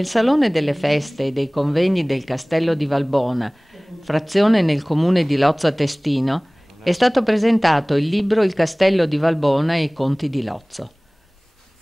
Nel salone delle feste e dei convegni del Castello di Valbona, frazione nel comune di Lozza Testino, è stato presentato il libro Il Castello di Valbona e i conti di Lozzo.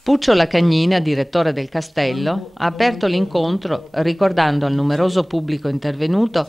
Puccio Lacagnina, direttore del castello, ha aperto l'incontro ricordando al numeroso pubblico intervenuto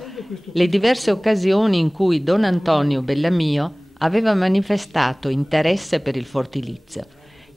le diverse occasioni in cui Don Antonio Bellamio aveva manifestato interesse per il fortilizio,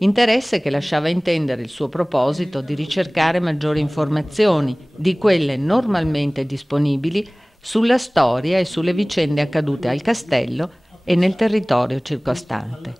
interesse che lasciava intendere il suo proposito di ricercare maggiori informazioni di quelle normalmente disponibili sulla storia e sulle vicende accadute al castello e nel territorio circostante.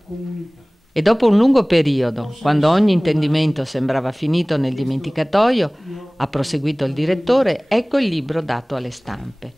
E dopo un lungo periodo, quando ogni intendimento sembrava finito nel dimenticatoio, ha proseguito il direttore, ecco il libro dato alle stampe.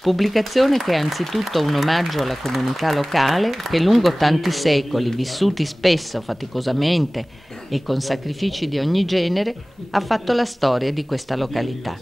Pubblicazione che è anzitutto un omaggio alla comunità locale che lungo tanti secoli, vissuti spesso faticosamente e con sacrifici di ogni genere, ha fatto la storia di questa località.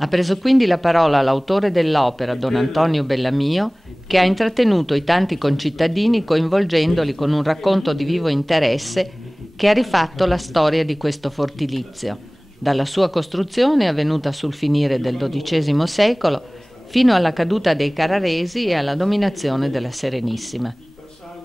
Ha preso quindi la parola l'autore dell'opera, Don Antonio Bellamio, che ha intrattenuto i tanti concittadini coinvolgendoli con un racconto di vivo interesse che ha rifatto la storia di questo fortilizio, dalla sua costruzione avvenuta sul finire del XII secolo fino alla caduta dei Cararesi e alla dominazione della Serenissima.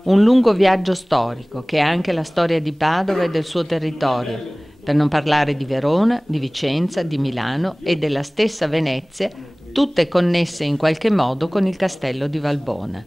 Un lungo viaggio storico che è anche la storia di Padova e del suo territorio, per non parlare di Verona, di Vicenza, di Milano e della stessa Venezia, tutte connesse in qualche modo con il castello di Valbona.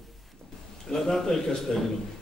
La data del castello.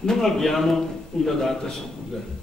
Non abbiamo una data sicura.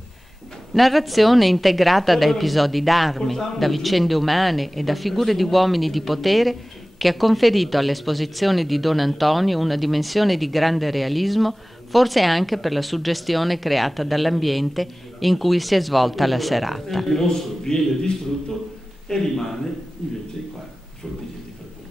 Narrazione integrata da episodi d'armi, da vicende umane e da figure di uomini di potere che ha conferito all'esposizione di Don Antonio una dimensione di grande realismo, forse anche per la suggestione creata dall'ambiente in cui si è svolta la serata. Il rosso viene distrutto e rimane invece qua, fortizio di Falcone.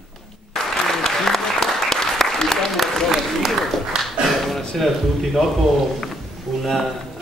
Buonasera a tutti, dopo una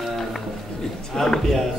ampia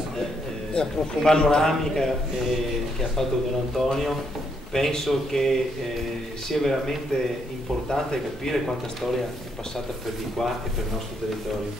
eh, panoramica eh, che ha fatto Don Antonio penso che eh, sia veramente importante capire quanta storia è passata per di qua e per il nostro territorio.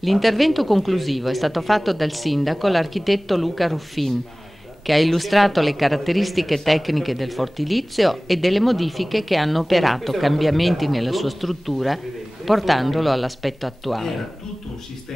L'intervento conclusivo è stato fatto dal sindaco, l'architetto Luca Ruffin, che ha illustrato le caratteristiche tecniche del fortilizio e delle modifiche che hanno operato cambiamenti nella sua struttura, portandolo all'aspetto attuale.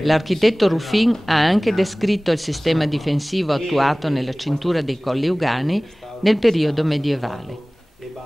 L'architetto Ruffin ha anche descritto il sistema difensivo attuato nella cintura dei Colli Ugani nel periodo medievale.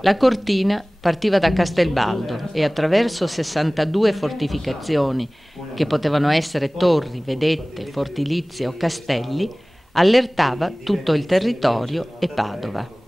La cortina partiva da Castelbaldo e attraverso 62 fortificazioni, che potevano essere torri, vedette, fortilizie o castelli, allertava tutto il territorio e Padova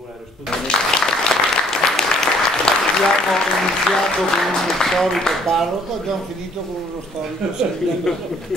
abbiamo iniziato con uno storico parroco, abbiamo finito con uno storico sindaco.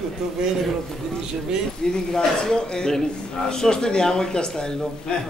tutto bene, quello che finisce bene. Vi ringrazio e sosteniamo il castello. Eh,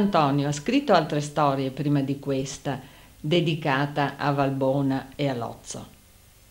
Antonio ha scritto altre storie prima di questa, dedicata a Valbona e a Lozzo.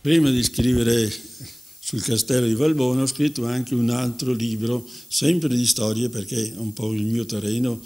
Prima di scrivere sul castello di Valbona ho scritto anche un altro libro, sempre di storie perché è un po' il mio terreno,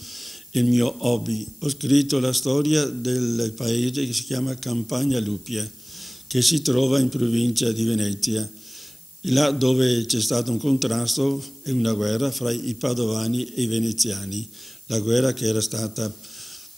il mio hobby. Ho scritto la storia del paese che si chiama Campagna Lupia, che si trova in provincia di Venezia, là dove c'è stato un contrasto e una guerra fra i padovani e i veneziani, la guerra che era stata,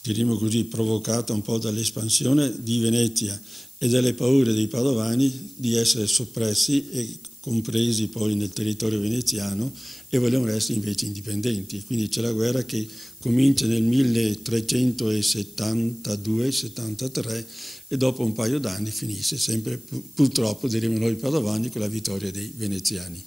diremo così, provocata un po' dall'espansione di Venezia e delle paure dei padovani di essere soppressi e compresi poi nel territorio veneziano e volevano essere invece indipendenti. Quindi c'è la guerra che comincia nel 1372-73 e dopo un paio d'anni finisce sempre, purtroppo diremo noi padovani, con la vittoria dei veneziani.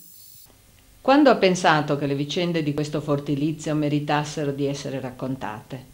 Quando ha pensato che le vicende di questo fortilizio meritassero di essere raccontate?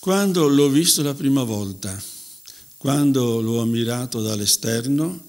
Quando l'ho visto la prima volta quando l'ho ammirato dall'esterno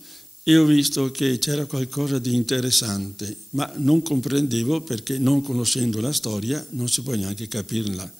e ho visto che c'era qualcosa di interessante, ma non comprendevo perché non conoscendo la storia non si può neanche capirla.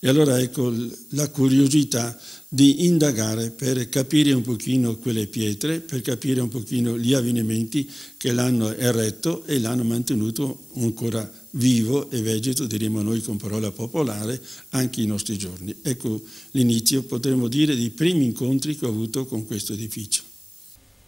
E allora ecco la curiosità di indagare per capire un pochino quelle pietre, per capire un pochino gli avvenimenti che l'hanno eretto e l'hanno mantenuto ancora vivo e vegeto, diremo noi con parola popolare, anche i nostri giorni. Ecco l'inizio, potremmo dire, dei primi incontri che ho avuto con questo edificio.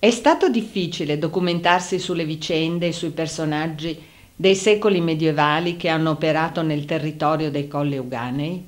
È stato difficile documentarsi sulle vicende e sui personaggi dei secoli medievali che hanno operato nel territorio dei Colli Euganei?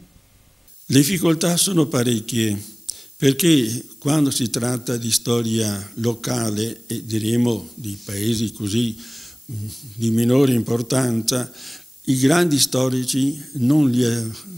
Le difficoltà sono parecchie, perché quando si tratta di storia locale e diremo di paesi così di minore importanza, i grandi storici non li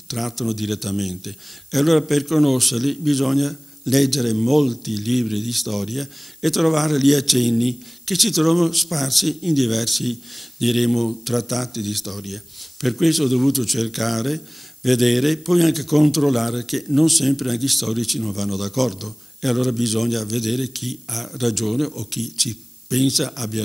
trattano direttamente. E allora per conoscerli bisogna leggere molti libri di storia e trovare gli accenni che si trovano sparsi in diversi, diremo, trattati di storia. Per questo ho dovuto cercare, vedere, poi anche controllare che non sempre anche gli storici non vanno d'accordo e allora bisogna vedere chi ha ragione o chi ci pensa abbia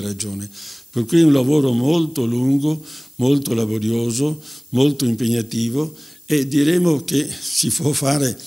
ragione. Per cui è un lavoro molto lungo, molto laborioso, molto impegnativo e diremo che si può fare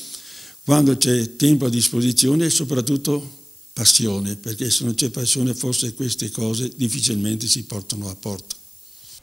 quando c'è tempo a disposizione e soprattutto passione, perché se non c'è passione forse queste cose difficilmente si portano a porto.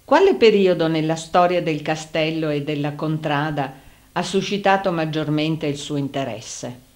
Quale periodo nella storia del castello e della contrada ha suscitato maggiormente il suo interesse?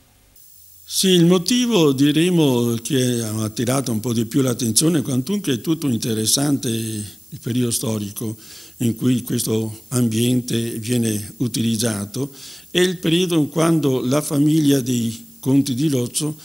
Sì, il motivo diremo che ha attirato un po' di più l'attenzione, quantunque è tutto interessante il periodo storico in cui questo ambiente viene utilizzato, è il periodo quando la famiglia dei conti di Lozzo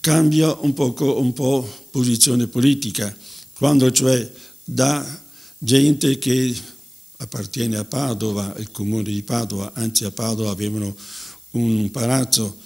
cambia un, poco, un po' posizione politica, quando cioè da gente che appartiene a Padova, il comune di Padova, anzi a Padova avevano un palazzo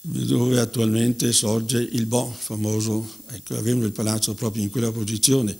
dove attualmente sorge il Bo, famoso, ecco, avevano il palazzo proprio in quella posizione.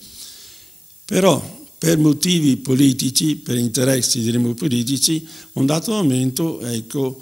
Però per motivi politici, per interessi diremo politici, un dato momento ecco,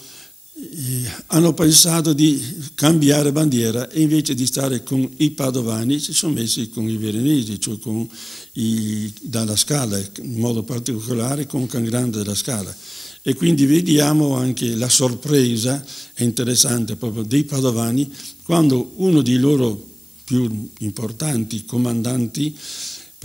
eh, hanno pensato di cambiare bandiera e invece di stare con i padovani si sono messi con i veronesi, cioè con i, dalla Scala, in modo particolare con Can Grande della Scala. E quindi vediamo anche la sorpresa, è interessante proprio, dei padovani quando uno dei loro più importanti comandanti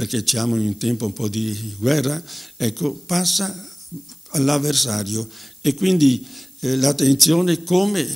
perché siamo in un tempo un po' di guerra, ecco, passa all'avversario e quindi eh, l'attenzione come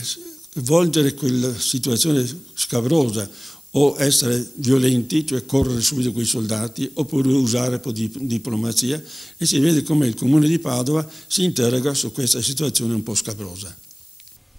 volgere quella situazione scabrosa o essere violenti, cioè correre subito con i soldati, oppure usare un po' di diplomazia e si vede come il comune di Padova si interroga su questa situazione un po' scabrosa.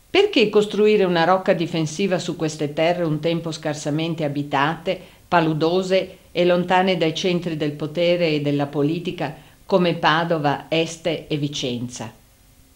Perché costruire una rocca difensiva su queste terre un tempo scarsamente abitate, paludose e lontane dai centri del potere e della politica come Padova, Este e Vicenza.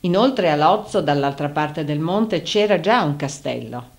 Inoltre a Lozzo, dall'altra parte del monte, c'era già un castello.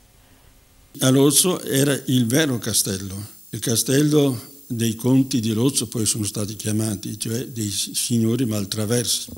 A Lozzo era il vero castello, il castello dei conti di Lozzo poi sono stati chiamati, cioè dei signori maltraversi,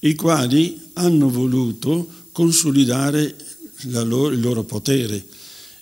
i quali hanno voluto consolidare loro, il loro potere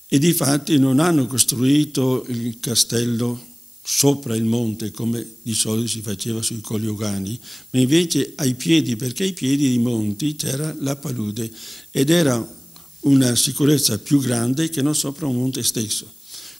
e di fatti non hanno costruito il castello sopra il monte come di solito si faceva sui colli ugani, ma invece ai piedi, perché ai piedi dei monti c'era la palude ed era una sicurezza più grande che non sopra un monte stesso.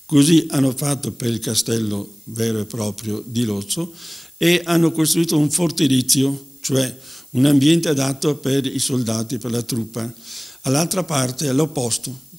Così hanno fatto per il castello vero e proprio di Lozzo e hanno costruito un fortilizio, cioè un ambiente adatto per i soldati, per la truppa, all'altra parte, all'opposto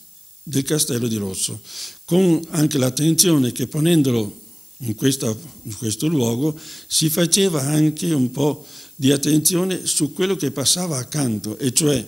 del castello di Lozzo, con anche l'attenzione che ponendolo in, questa, in questo luogo si faceva anche un po' di attenzione su quello che passava accanto, e cioè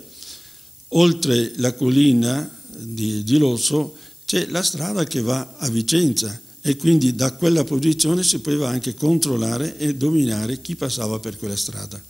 oltre la collina di, di Rosso c'è la strada che va a Vicenza e quindi da quella posizione si poteva anche controllare e dominare chi passava per quella strada.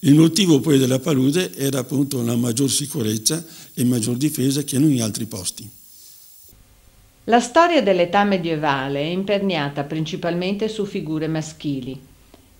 Il motivo poi della palude era appunto una maggior sicurezza e maggior difesa che in altri posti. La storia dell'età medievale è imperniata principalmente su figure maschili,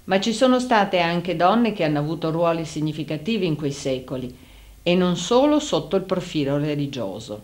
ma ci sono state anche donne che hanno avuto ruoli significativi in quei secoli, e non solo sotto il profilo religioso.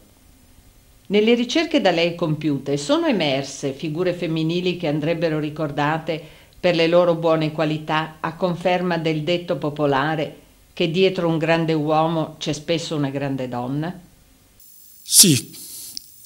Nelle ricerche da lei compiute sono emerse figure femminili che andrebbero ricordate per le loro buone qualità, a conferma del detto popolare che dietro un grande uomo c'è spesso una grande donna? Sì,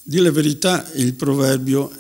di la verità il proverbio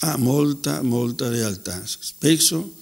ha molta, molta realtà. Spesso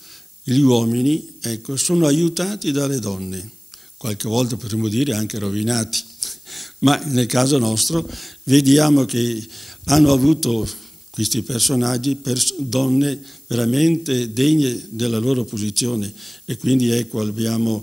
gli uomini ecco, sono aiutati dalle donne, qualche volta potremmo dire anche rovinati, ma nel caso nostro vediamo che hanno avuto questi personaggi per donne veramente degne della loro posizione e quindi ecco abbiamo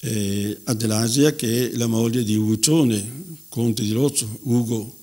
eh, Adelasia che è la moglie di Uccione, conte di Lozzo, Ugo.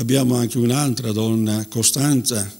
Abbiamo anche un'altra donna, Costanza,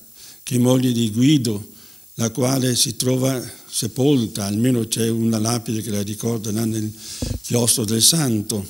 che è moglie di Guido, la quale si trova sepolta, almeno c'è una lapide che la ricorda nel chiostro del santo.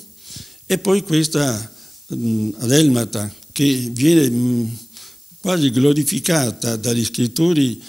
E poi questa mh, Adelmata, che viene mh, quasi glorificata dagli scrittori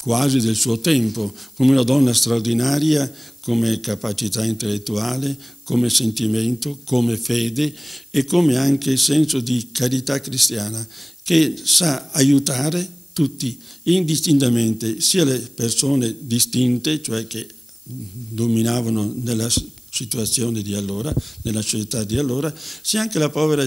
quasi del suo tempo, come una donna straordinaria, come capacità intellettuale, come sentimento, come fede e come anche senso di carità cristiana, che sa aiutare tutti indistintamente, sia le persone distinte, cioè che dominavano nella situazione di allora, nella società di allora, sia anche la povera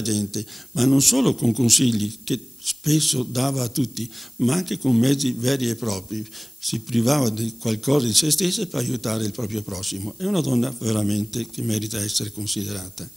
gente, ma non solo con consigli che spesso dava a tutti, ma anche con mezzi veri e propri. Si privava di qualcosa di se stessa per aiutare il proprio prossimo. È una donna veramente che merita essere considerata.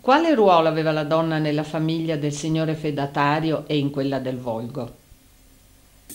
Quale ruolo aveva la donna nella famiglia del signore fedatario e in quella del Volgo?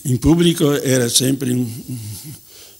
In pubblico era sempre in,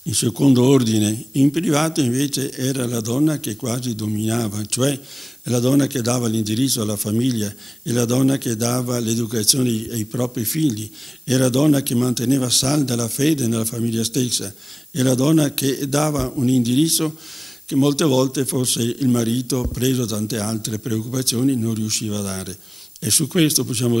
in secondo ordine, in privato invece era la donna che quasi dominava, cioè la donna che dava l'indirizzo alla famiglia, è la donna che dava l'educazione ai propri figli, è la donna che manteneva salda la fede nella famiglia stessa, è la donna che dava un indirizzo che molte volte forse il marito, preso da tante altre preoccupazioni, non riusciva a dare. E su questo possiamo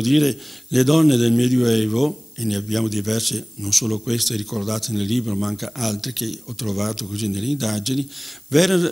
dire le donne del Medioevo, e ne abbiamo diverse, non solo queste ricordate nel libro, ma anche altre che ho trovato così nelle indagini,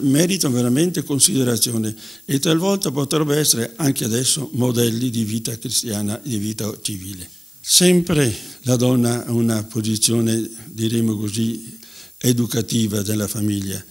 meritano veramente considerazione e talvolta potrebbero essere anche adesso modelli di vita cristiana e di vita civile. Sempre la donna ha una posizione, diremo così, educativa della famiglia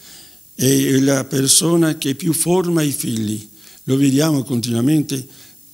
è la persona che più forma i figli. Lo vediamo continuamente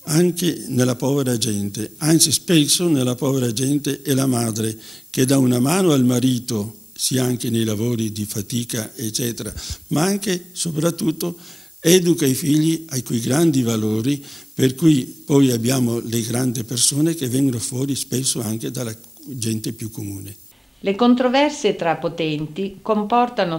anche nella povera gente, anzi spesso nella povera gente è la madre che dà una mano al marito, sia anche nei lavori di fatica, eccetera, ma anche, soprattutto, educa i figli ai quei grandi valori per cui poi abbiamo le grandi persone che vengono fuori spesso anche dalla gente più comune. Le controversie tra potenti comportano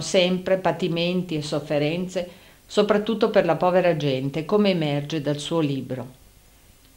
sempre patimenti e sofferenze, soprattutto per la povera gente, come emerge dal suo libro.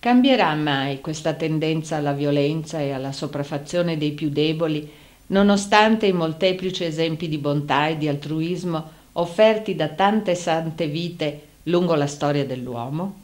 Cambierà mai questa tendenza alla violenza e alla sopraffazione dei più deboli, nonostante i molteplici esempi di bontà e di altruismo offerti da tante sante vite lungo la storia dell'uomo?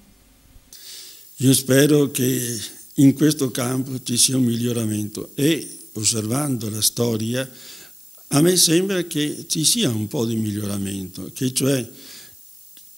Io spero che in questo campo ci sia un miglioramento e osservando la storia, a me sembra che ci sia un po' di miglioramento, che cioè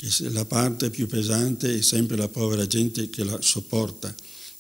che la parte più pesante è sempre la povera gente che la sopporta.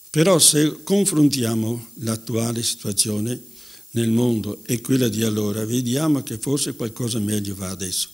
Però se confrontiamo l'attuale situazione nel mondo e quella di allora, vediamo che forse qualcosa meglio va adesso.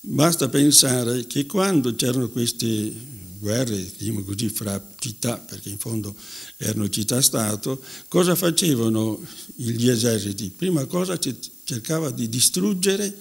Basta pensare che quando c'erano queste guerre, diciamo così, fra città, perché in fondo erano città-stato, cosa facevano gli eserciti? Prima cosa cercava di distruggere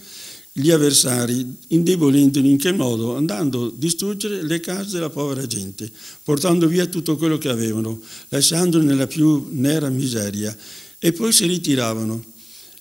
gli avversari, indebolendoli in che modo? Andando a distruggere le case della povera gente, portando via tutto quello che avevano, lasciandoli nella più nera miseria e poi si ritiravano,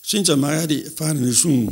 senza magari fare nessun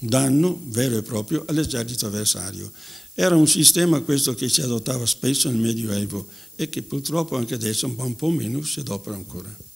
danno vero e proprio all'esercito avversario. Era un sistema questo che si adottava spesso nel Medioevo e che purtroppo anche adesso un po' meno si adopera ancora.